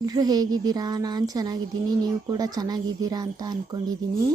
ಎಲ್ಲರೂ ಹೇಗಿದ್ದೀರಾ? ನಾನು ಚೆನ್ನಾಗಿದ್ದೀನಿ. ನೀವು ಕೂಡ ಚೆನ್ನಾಗಿದ್ದೀರಾ ಅಂತ ಅಂದ್ಕೊಂಡಿದ್ದೀನಿ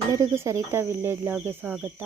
ಎಲ್ಲರಿಗೂ ಸರಿತಾ ವಿಲ್ಲೇಜ್ ಲಾಗ್ಗೆ ಸ್ವಾಗತ.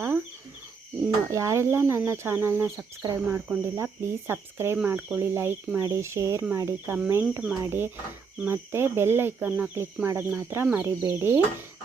ಯಾರೆಲ್ಲ ನನ್ನ ಚಾನಲ್ನ ಸಬ್ಸ್ಕ್ರೈಬ್ ಮಾಡ್ಕೊಂಡಿಲ್ಲ, ಪ್ಲೀಸ್ ಸಬ್ಸ್ಕ್ರೈಬ್ ಮಾಡ್ಕೊಳ್ಳಿ. ಲೈಕ್ ಮಾಡಿ, ಶೇರ್ ಮಾಡಿ, ಕಮೆಂಟ್ ಮಾಡಿ. ಮತ್ತು ಬೆಲ್ ಐಕನ್ನ ಕ್ಲಿಕ್ ಮಾಡೋದು ಮಾತ್ರ ಮರಿಬೇಡಿ.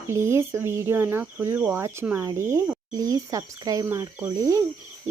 ಪ್ಲೀಸ್ ವಿಡಿಯೋನ ಫುಲ್ ವಾಚ್ ಮಾಡಿ. ಪ್ಲೀಸ್ ಸಬ್ಸ್ಕ್ರೈಬ್ ಮಾಡ್ಕೊಳ್ಳಿ.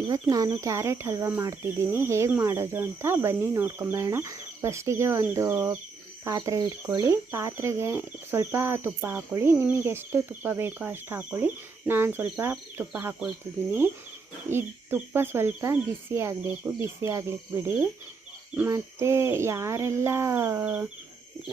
ಇವತ್ತು ನಾನು ಕ್ಯಾರೆಟ್ ಹಲ್ವಾ ಮಾಡ್ತಿದ್ದೀನಿ. ಹೇಗೆ ಮಾಡೋದು ಅಂತ ಬನ್ನಿ ನೋಡ್ಕೊಂಬರೋಣ. ಫಸ್ಟಿಗೆ ಒಂದು ಪಾತ್ರೆ ಇಟ್ಕೊಳ್ಳಿ. ಪಾತ್ರೆಗೆ ಸ್ವಲ್ಪ ತುಪ್ಪ ಹಾಕ್ಕೊಳ್ಳಿ ನಿಮಗೆ ಎಷ್ಟು ತುಪ್ಪ ಬೇಕೋ ಅಷ್ಟು ಹಾಕ್ಕೊಳ್ಳಿ ನಾನು ಸ್ವಲ್ಪ ತುಪ್ಪ ಹಾಕ್ಕೊಳ್ತಿದ್ದೀನಿ ಇದು ತುಪ್ಪ ಸ್ವಲ್ಪ ಬಿಸಿ ಆಗಬೇಕು. ಬಿಸಿ ಆಗ್ಲಿಕ್ಕೆ ಬಿಡಿ. ಮತ್ತು ಯಾರೆಲ್ಲ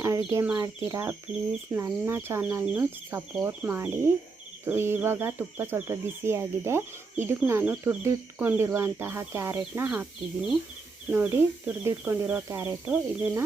ಅಡುಗೆ ಮಾಡ್ತೀರಾ, ಪ್ಲೀಸ್ ನನ್ನ ಚಾನಲ್ನು ಸಪೋರ್ಟ್ ಮಾಡಿ. ಇವಾಗ ತುಪ್ಪ ಸ್ವಲ್ಪ ಬಿಸಿಯಾಗಿದೆ ಇದಕ್ಕೆ ನಾನು ತುರಿದಿಟ್ಕೊಂಡಿರುವಂತಹ ಕ್ಯಾರೆಟ್ನ ಹಾಕ್ತಿದ್ದೀನಿ. ನೋಡಿ, ತುರಿದಿಟ್ಕೊಂಡಿರೋ ಕ್ಯಾರೆಟು. ಇದನ್ನು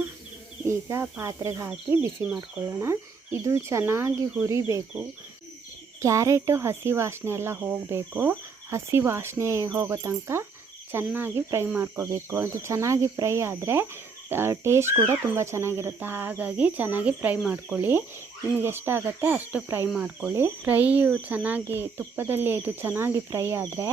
ಈಗ ಪಾತ್ರೆಗೆ ಹಾಕಿ ಬಿಸಿ ಮಾಡ್ಕೊಳ್ಳೋಣ. ಇದು ಚೆನ್ನಾಗಿ ಹುರಿಬೇಕು. ಕ್ಯಾರೆಟು, ಹಸಿ ವಾಸನೆ ಎಲ್ಲ ಹೋಗಬೇಕು. ಹಸಿ ವಾಸನೆ ಹೋಗೋ ತನಕ ಚೆನ್ನಾಗಿ ಫ್ರೈ ಮಾಡ್ಕೋಬೇಕು. ಅದು ಚೆನ್ನಾಗಿ ಫ್ರೈ ಆದರೆ ಟೇಸ್ಟ್ ಕೂಡ ತುಂಬ ಚೆನ್ನಾಗಿರುತ್ತೆ. ಹಾಗಾಗಿ ಚೆನ್ನಾಗಿ ಫ್ರೈ ಮಾಡ್ಕೊಳ್ಳಿ. ನಿಮ್ಗೆ ಎಷ್ಟಾಗತ್ತೆ ಅಷ್ಟು ಫ್ರೈ ಮಾಡ್ಕೊಳ್ಳಿ. ಫ್ರೈಯು ಚೆನ್ನಾಗಿ, ತುಪ್ಪದಲ್ಲಿ ಇದು ಚೆನ್ನಾಗಿ ಫ್ರೈ ಆದರೆ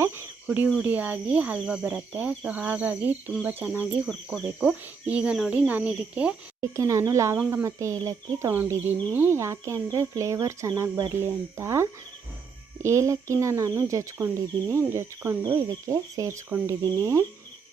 ಹುಡಿ ಹುಡಿಯಾಗಿ ಹಲ್ವಾ ಬರುತ್ತೆ. ಸೊ ಹಾಗಾಗಿ ತುಂಬ ಚೆನ್ನಾಗಿ ಹುರ್ಕೋಬೇಕು. ಈಗ ನೋಡಿ ನಾನು ಇದಕ್ಕೆ ಇದಕ್ಕೆ ನಾನು ಲವಂಗ ಮತ್ತು ಏಲಕ್ಕಿ ತೊಗೊಂಡಿದ್ದೀನಿ. ಯಾಕೆ ಅಂದರೆ ಫ್ಲೇವರ್ ಚೆನ್ನಾಗಿ ಬರಲಿ ಅಂತ. ಏಲಕ್ಕಿನ ನಾನು ಜಜ್ಕೊಂಡಿದ್ದೀನಿ. ಜಜ್ಕೊಂಡು ಇದಕ್ಕೆ ಸೇರಿಸ್ಕೊಂಡಿದ್ದೀನಿ.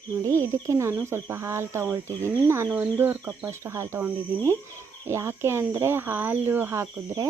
ನೋಡಿ, ಇದಕ್ಕೆ ನಾನು ಸ್ವಲ್ಪ ಹಾಲು ತಗೊಳ್ತಿದ್ದೀನಿ. ನಾನು ಒಂದೂವರೆ ಕಪ್ಪಷ್ಟು ಹಾಲು ತೊಗೊಂಡಿದ್ದೀನಿ. ಯಾಕೆ ಅಂದರೆ ಹಾಲು ಹಾಕಿದ್ರೆ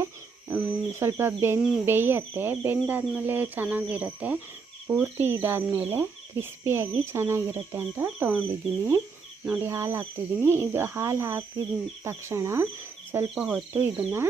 ಸ್ವಲ್ಪ ಬೆನ್, ಬೇಯತ್ತೆ. ಬೆಂದಾದಮೇಲೆ ಚೆನ್ನಾಗಿರುತ್ತೆ. ಪೂರ್ತಿ ಇದಾದಮೇಲೆ ಕ್ರಿಸ್ಪಿಯಾಗಿ ಚೆನ್ನಾಗಿರುತ್ತೆ ಅಂತ ತೊಗೊಂಡಿದ್ದೀನಿ. ನೋಡಿ, ಹಾಲು ಹಾಕ್ತಿದ್ದೀನಿ. ಇದು ಹಾಲು ಹಾಕಿದ ತಕ್ಷಣ ಸ್ವಲ್ಪ ಹೊತ್ತು ಇದನ್ನು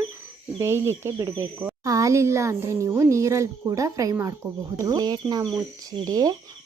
ಬೇಯಲಿಕ್ಕೆ ಬಿಡಬೇಕು. ಹಾಲಿಲ್ಲ ಅಂದರೆ ನೀವು ನೀರಲ್ಲಿ ಕೂಡ ಫ್ರೈ ಮಾಡ್ಕೋಬಹುದು. ಪ್ಲೇಟ್ನ ಮುಚ್ಚಿಡಿ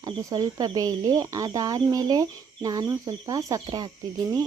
ಅದು ಸ್ವಲ್ಪ ಬೇಯಲಿ. ಅದಾದಮೇಲೆ ನಾನು ಸ್ವಲ್ಪ ಸಕ್ಕರೆ ಹಾಕ್ತಿದ್ದೀನಿ.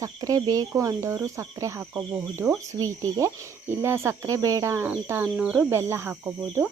ಸಕ್ಕರೆ ಬೇಕು ಅಂದವರು ಸಕ್ಕರೆ ಹಾಕೋಬಹುದು ಸ್ವೀಟಿಗೆ. ಇಲ್ಲ ಸಕ್ಕರೆ ಬೇಡ ಅಂತ ಅನ್ನೋರು ಬೆಲ್ಲ ಹಾಕೋಬೋದು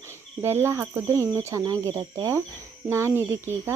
ಬೆಲ್ಲ ಹಾಕಿದ್ರೆ ಇನ್ನೂ ಚೆನ್ನಾಗಿರುತ್ತೆ. ನಾನು ಇದಕ್ಕೀಗ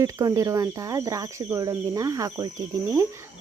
ಇಟ್ಕೊಂಡಿರುವಂತಹ ದ್ರಾಕ್ಷಿ ಗೋಡಂಬಿನ ಹಾಕೊಳ್ತಿದ್ದೀನಿ.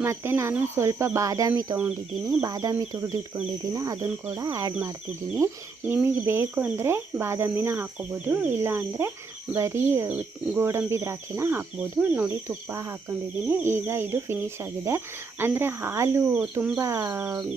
ಮತ್ತು ನಾನು ಸ್ವಲ್ಪ ಬಾದಾಮಿ ತೊಗೊಂಡಿದ್ದೀನಿ. ಬಾದಾಮಿ ತುರಿದಿಟ್ಕೊಂಡಿದ್ದೀನಿ ಅದನ್ನು ಕೂಡ ಆ್ಯಡ್ ಮಾಡ್ತಿದ್ದೀನಿ. ನಿಮಗೆ ಬೇಕು ಅಂದರೆ ಬಾದಾಮಿನ ಹಾಕ್ಕೋಬೋದು. ಇಲ್ಲ ಅಂದರೆ ಬರೀ ಗೋಡಂಬಿ ದ್ರಾಕ್ಷಿನ ಹಾಕ್ಬೋದು. ನೋಡಿ, ತುಪ್ಪ ಹಾಕ್ಕೊಂಡಿದ್ದೀನಿ. ಈಗ ಇದು ಫಿನಿಶ್ ಆಗಿದೆ. ಅಂದರೆ ಹಾಲು ತುಂಬ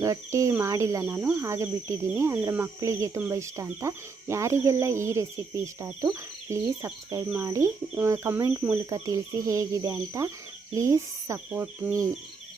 ಗಟ್ಟಿ ಮಾಡಿಲ್ಲ ನಾನು. ಹಾಗೆ ಬಿಟ್ಟಿದ್ದೀನಿ. ಅಂದರೆ ಮಕ್ಕಳಿಗೆ ತುಂಬ ಇಷ್ಟ ಅಂತ. ಯಾರಿಗೆಲ್ಲ ಈ ರೆಸಿಪಿ ಇಷ್ಟ ಆಯಿತು ಪ್ಲೀಸ್ ಸಬ್ಸ್ಕ್ರೈಬ್ ಮಾಡಿ ಕಮೆಂಟ್ ಮೂಲಕ ತಿಳಿಸಿ ಹೇಗಿದೆ ಅಂತ ಪ್ಲೀಸ್ ಸಪೋರ್ಟ್ ಮೀ